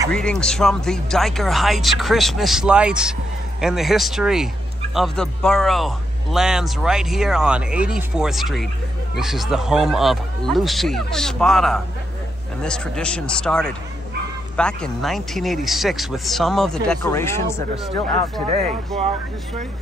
Greetings from the Dyker Heights Christmas lights and the history of the borough lands right here on 84th Street. This is the home of Lucy Spata, and this tradition started back in 1986 with some of the decorations that are still out today.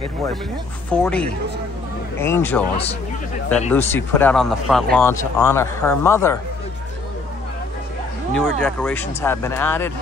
It was 40 angels that Lucy put out on the front lawn to honor her mother. Newer decorations have been added,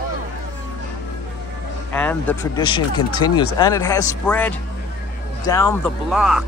and the tradition continues, and it has spread down the block.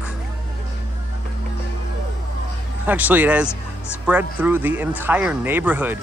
Actually, it has spread through the entire neighborhood.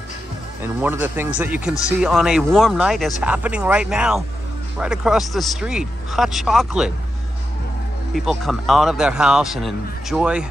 And one of the things that you can see on a warm night is happening right now, right across the street hot chocolate. People come out of their house and enjoy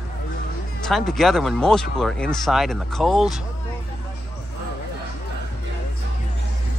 time together when most people are inside in the cold.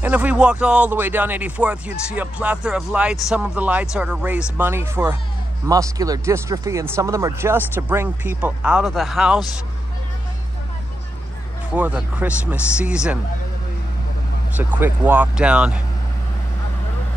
And if we walked all the way down 84th, you'd see a plethora of lights. Some of the lights are to raise money for muscular dystrophy, and some of them are just to bring people out of the house for the Christmas season. It's a quick walk down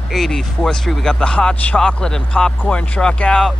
84th Street. We got the hot chocolate and popcorn truck out.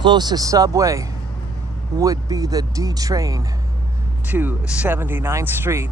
Closest subway would be the D train to 79th Street.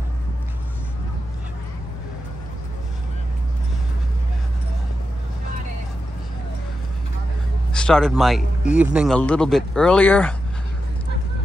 Started my evening a little bit earlier.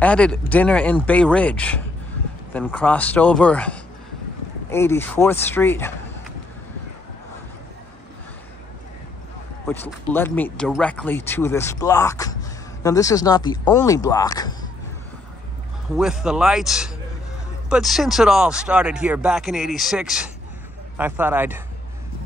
Added dinner in Bay Ridge. Then crossed over 84th Street, which led me directly to this block. Now, this is not the only block with the lights, but since it all started here back in 86, I thought I'd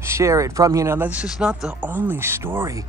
share it from you. Now, this is not the only story.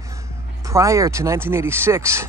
Prior to 1986,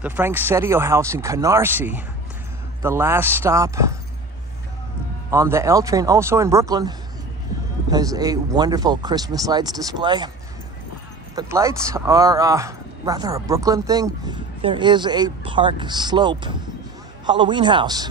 the Frank Sedio House in Canarsie, the last stop on the L train, also in Brooklyn, has a wonderful Christmas lights display. The lights are uh, rather a Brooklyn thing. There is a Park Slope Halloween house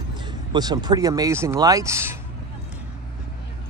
with some pretty amazing lights.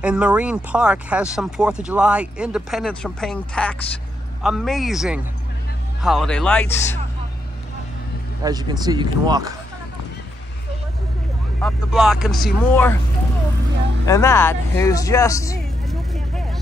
And Marine Park has some 4th of July independence from paying tax. Amazing holiday lights. As you can see, you can walk up the block and see more. And that is just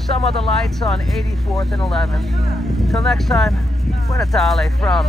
some of the lights on 84th and 11th. Till next time, Buena from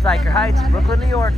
Dyker Heights, Brooklyn, New York.